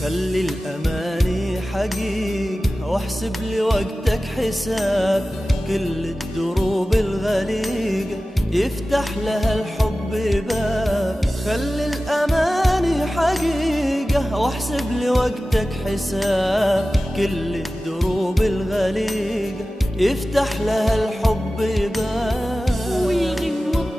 خلي الأماني حقيقة واحسب لي وقتك حساب. كل الدروب الغليقة يفتح لها الحب باب. خلي الأماني حقيقة واحسب لي وقتك حساب. كل الدروب الغليقة يفتح لها الحب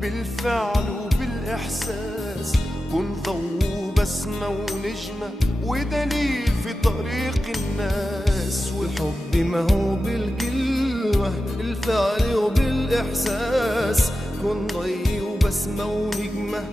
بالفعل وبالإحساس. كن ضوء وبسمة ونجمة ودليل في طريق الناس. والحب الحب ما هو بالكلمة الفعل وبالإحساس. كن ضي وبسمة ونجمة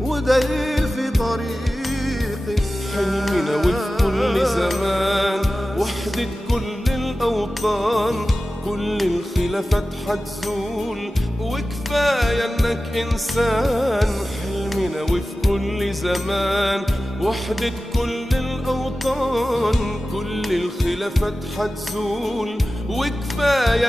ودليل في طريق الناس حلمنا وفي كل زمان وحدة كل الأوطان كل الخلافات حتزول وكفاية إنك إنسان حلمنا وفي كل زمان وحدة كل الأوطان كل الخلافات حتزول وكفاية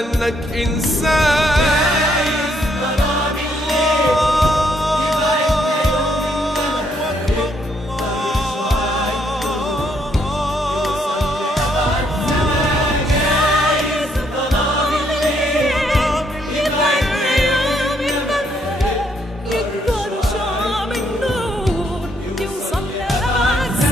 إنك إنسان.